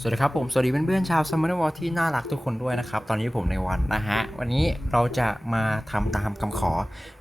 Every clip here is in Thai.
สวัสดีครับผม สวัสดีเพื่อนๆชาวซัมเมอร์วอที่น่ารักทุกคนด้วยนะครับ ตอนนี้ผมในวันนะฮะ วันนี้เราจะมาทำตามคำขอ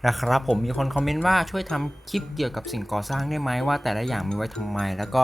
นะครับ ผมมีคนคอมเมนต์ว่าช่วยทำคลิปเกี่ยวกับสิ่งก่อสร้างได้ไหมว่า แต่ละอย่างมีไว้ทำไม แล้วก็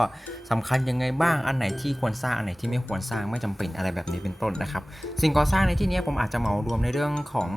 สำคัญยังไงบ้างอันไหนที่ควรสร้างอันไหนที่ไม่ควรสร้างไม่จำเป็นอะไรแบบนี้เป็นต้นนะครับ สิ่งก่อสร้างในที่นี้ผมอาจจะเหมารวมในเรื่องของ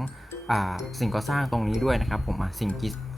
สิ่งก่อสร้างตรงนี้ด้วยนะครับผมสิ่ง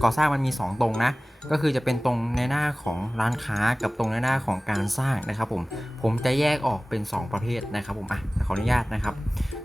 ก่อสร้างมันมี 2 ตรงนะ ก็คือจะเป็นตรงในหน้าของร้านค้ากับตรงในหน้าของการสร้างนะครับผมผมจะแยกออกเป็น 2 ประเภทนะครับผมอะขออนุญาตนะครับ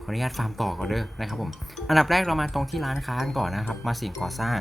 ขออนุญาตฟาร์มต่อก่อนเด้อนะครับผมอันดับแรกเรามาตรงที่ร้านค้ากันก่อนนะครับมาสิ่งก่อสร้าง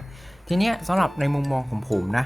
ทีเนี้ยสำหรับในมุมมองของผมนะ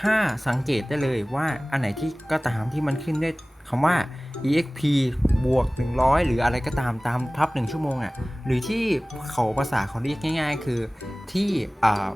ถ้าสังเกตได้เลยว่าอันไหนที่ก็ตามที่มันขึ้นด้วย คำว่า exp บวก 100 หรืออะไรก็ตามตามทับ 1 ชั่วโมงอะ หรือที่เขาภาษาเขาเรียกง่าย ๆ คือที่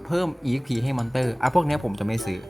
เพิ่ม exp ให้มอนเตอร์อะพวกเนี้ยผมจะไม่ซื้อ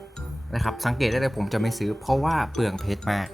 นะครับ สังเกตได้เลยผมจะไม่ซื้อ เพราะว่าเปลืองเพชรมาก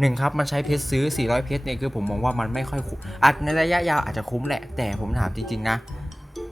หนึ่งครับ มันใช้เพชรซื้อ 400 เพชรเนี่ยคือผมมองว่ามันไม่ค่อยคุ้มอาจในระยะยาวอาจจะคุ้มแหละ แต่ผมถามจริง ๆ นะ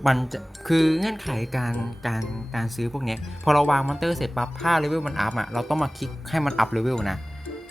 มันจะคือเงื่อนไขการการการซื้อพวกเนี้ยพอเราวางมอนเตอร์เสร็จปั๊บถ้าเลเวลมันอัพอะเราต้องมาคลิกให้มันอัพเลเวลนะ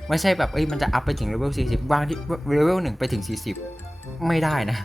ไม่ใช่แบบเอ้ยมันจะอัพไปถึงเลเวล40 วางที่เลเวลหนึ่งไปถึง 40 ไม่ได้นะ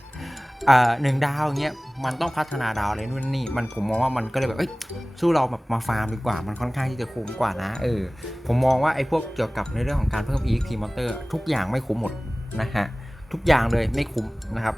อ่าหนึ่งดาวเงี้ยมันต้องพัฒนาดาวอะไรนู่นนี่มันผมมองว่ามันก็เลยแบบเอ้ยสู้เราแบบมาฟาร์มดีกว่ามันค่อนข้างที่จะคุ้มกว่านะเออผมมองว่าไอ้พวกเกี่ยวกับในเรื่องของการเพิ่ม EXP Monster ทุกอย่างไม่คุ้มหมดนะฮะทุกอย่างเลยไม่คุ้มนะครับ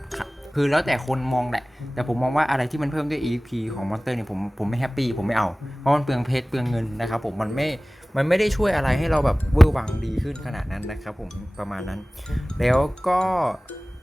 คือแล้วแต่คนมองแหละ แต่ผมมองว่าอะไรที่มันเพิ่มด้วย EP ของ Monster เนี่ยผมผมไม่แฮปปี้ผมไม่เอา เพราะมันเปลืองเพชรเปลืองเงินนะครับผมมันไม่มันไม่ได้ช่วยอะไรให้เราแบบเวอร์วังดีขึ้นขนาดนั้นนะครับผมประมาณนั้น แล้วก็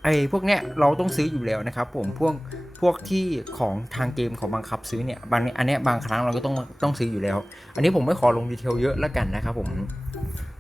ไอ้พวกเนี้ยเราต้องซื้ออยู่แล้วนะครับผมพวกพวกที่ของทางเกมของบังคับซื้อเนี่ยบางอันเนี้ยบางครั้งเราก็ต้องต้องซื้ออยู่แล้ว อันนี้ผมไม่ขอลงดีเทลเยอะแล้วกันนะครับผม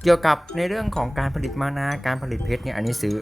เกี่ยวกับในเรื่องของการผลิตมานาการผลิตเพชรเนี่ยอันนี้ซื้อ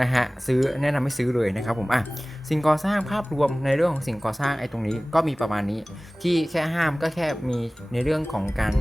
นะฮะซื้อแนะนำให้ซื้อเลยนะครับผมอะสิ่งก่อสร้างภาพรวมในเรื่องของสิ่งก่อสร้างไอ้ตรงนี้ก็มีประมาณนี้ ที่แค่ห้ามก็แค่มีในเรื่องของการ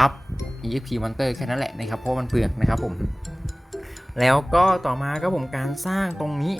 อัพ EXP Monster แค่นั้นแหละนะครับเพราะมันเปลือกนะครับผม แล้วก็ต่อมาครับผมการสร้างตรงนี้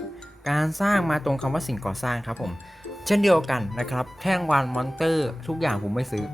การสร้างมาตรงคำว่าสิ่งก่อสร้างครับผม เช่นเดียวกันนะครับแท่งวานมอนเตอร์ทุกอย่างผมไม่ซื้อ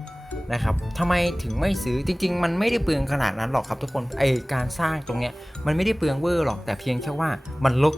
นะครับทำไมถึงไม่ซื้อจริง ๆ มันไม่ได้เปลืองขนาดนั้นหรอกครับทุกคนไอการสร้างตรงเนี้ยมันไม่ได้เปลืองเวอร์หรอกแต่เพียงแค่ว่ามันลก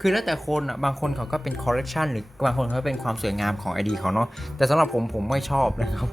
คือแล้วแต่คนอะบางคนเขาก็เป็นคอร์เรคชันหรือบางคนเขาเป็นความสวยงามของไอดีเขาเนาะแต่สำหรับผมผมไม่ชอบนะครับ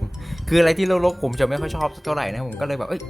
คืออะไรที่ลกๆผมจะไม่ค่อยชอบสักเท่าไหร่นะผมก็เลยแบบเอ้ย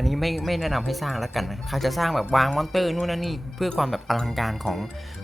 อันนี้ไม่ไม่แนะนำให้สร้างแล้วกันนะครับใครจะสร้างแบบวางมอนเตอร์นู่นนั่นนี่เพื่อความแบบอลังการของ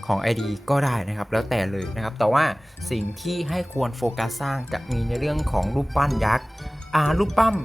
ของ ID ก็ได้นะครับ แล้วแต่เลยนะครับ แต่ว่าสิ่งที่ให้ควรโฟกัสสร้างจะมีในเรื่องของรูปปั้นยักษ์อ่ารูปปั้ม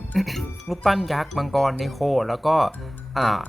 รูปปั้นยักษ์มังกรในโคแล้วก็อ่า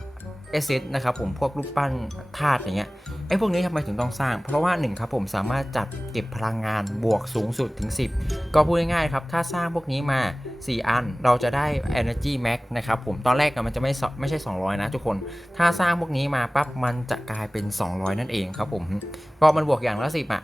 เอเซนะครับผมพวกรูปปั้นธาตุอย่างเงี้ยไอ้พวกนี้ทำไมถึงต้องสร้าง เพราะว่า1ครับผมสามารถจัดเก็บพลังงานบวกสูงสุดถึง 10 ก็พูดง่ายๆครับถ้าสร้างพวกนี้มา 4 อันเราจะได้ energy max นะครับผมตอนแรกมันจะไม่ไม่ใช่ 200 นะทุกคน ถ้าสร้างพวกนี้มาปั๊บมันจะกลายเป็น 200 นั่นเองครับผมก็มันบวกอย่างละ10อะ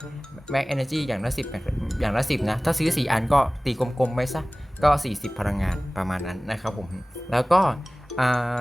max energy อย่างละ10อย่างละ10นะถ้าซื้อ 4 อันก็ตีกลมๆไปซะ ก็ 40 พลังงานประมาณนั้นนะครับผม แล้วก็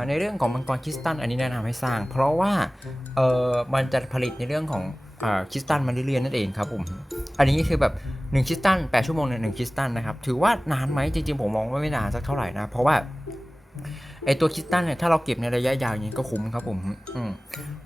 ในเรื่องของมังกรคริสตัลอันนี้แนะนำให้สร้าง เพราะว่ามันจะผลิตในเรื่องของคริสตัลมาเรื่อยๆนั่นเองครับผมอันนี้คือแบบ1คริสตัล8ชั่วโมงเนี่ยหคริสตัลนะครับถือว่านานไหมจริงๆผมมองว่าไม่นานสักเท่าไหร่นะเพราะว่าไอตัวคริสตัลเนี่ยถ้าเราเก็บในระยะยาวอย่างนี้ก็คุ้มครับผมอืม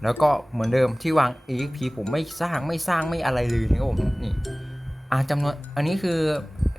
แล้วก็เหมือนเดิมที่วาง EXP ผมไม่สร้างไม่สร้างไม่อะไรเลยนะครับผมนี่อ่าจำนวนอันนี้คือ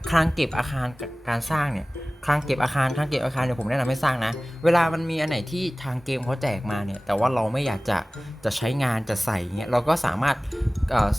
คลังเก็บอาคารกับการสร้างเนี่ยคลังเก็บอาคารคลังเก็บอาคารเนี่ยผมแนะนำให้สร้างนะ เวลามันมีอันไหนที่ทางเกมเขาแจกมาเนี่ย แต่ว่าเราไม่อยากจะจะใช้งานจะใส่เงี้ยเราก็สามารถเอ่อ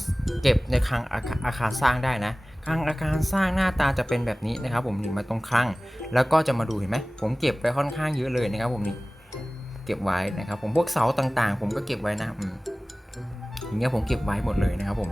เก็บในคลังอาคาอาคารสร้างได้นะคลังอาคารสร้างหน้าตาจะเป็นแบบนี้นะครับ ผมนี่มาตรงคลังแล้วก็จะมาดูเห็นไหมผมเก็บไปค่อนข้างเยอะเลยนะครับ ผมนี่เก็บไว้นะครับ ผมพวกเสาต่างๆ ผมก็เก็บไว้นะอย่างเงี้ยผมเก็บไว้หมดเลยนะครับ ผม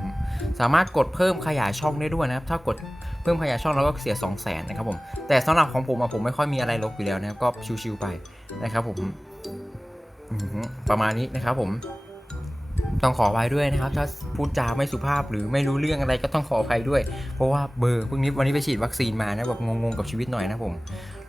สามารถกดเพิ่มขยายช่องได้ด้วยนะครับ ถ้ากด เพิ่มขยายช่องเราก็เสีย 2 0 0 0 0นนะครับผม แต่สำหรับของผมอะผมไม่ค่อยมีอะไรลบอยู่แล้วนะครับก็ชิวๆไปนะครับผมประมาณนี้นะครับผม ต้องขอไว้ด้วยนะครับ ถ้าพูดจาไม่สุภาพหรือไม่รู้เรื่องอะไรก็ต้องขออภัยด้วย เพราะว่าเบอร์พวกนี้วันนี้ไปฉีดวัคซีนมานะแบบงงๆกับชีวิตหน่อยนะผม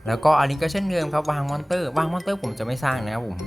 แล้วก็อันนี้ก็เช่นเดิมครับวางมอนเตอร์วางมอนเตอร์ผมจะไม่สร้างนะครับผม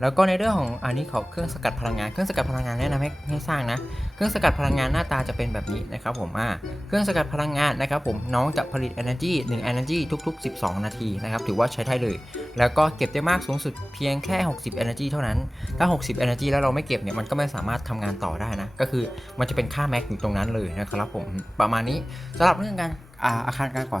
แล้วก็ในเรื่องของอันนี้เขาเครื่องสกัดพลังงาน เครื่องสกัดพลังงานแนะนำให้ให้สร้างนะ เครื่องสกัดพลังงานหน้าตาจะเป็นแบบนี้นะครับผมอ่าเครื่องสกัดพลังงานนะครับผมน้องจะผลิต energy 1 energy ทุก ๆ 12 นาทีนะครับถือว่าใช้ได้เลย แล้วก็เก็บได้มากสูงสุดเพียงแค่ 60 energy เท่านั้น ถ้า 60 energy แล้วเราไม่เก็บเนี่ยมันก็ไม่สามารถทำงานต่อได้นะก็คือมันจะเป็นค่าแม็กอยู่ตรงนั้นเลยนะครับผมประมาณนี้สำหรับเรื่องการ อาอาคารการก่อ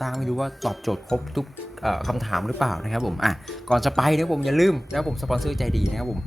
สร้างไม่รู้ว่าตอบโจทย์ครบทุกเอ่อคำถามหรือเปล่านะครับผมอะก่อนจะไปนะผมอย่าลืมนะครับผมสปอนเซอร์ใจดีนะครับผม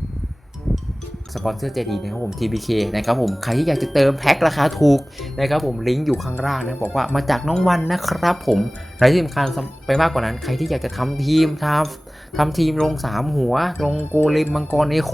สปอนเซอร์ใจดีนะครับผม TBK นะครับผมใครที่อยากจะเติมแพ็คราคาถูกนะครับผมลิงก์อยู่ข้างล่างนะบอกว่ามาจากน้องวันนะครับผมและที่สำคัญไปมากกว่านั้นใครที่อยากจะทำทีมทำทำทีมลง 3 หัว ลงโกเลมมังกรเอโค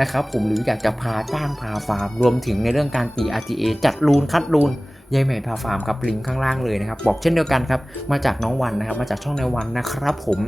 นะครับผมหรืออยากจะพาจ้างพาฟาร์มรวมถึงในเรื่องการตี RTA จัดรูนคัดรูน ยายใหม่พาฟาร์มครับลิงก์ข้างล่างเลยนะครับบอกเช่นเดียวกันครับมาจากน้องวันนะครับมาจากช่องในวันนะครับผม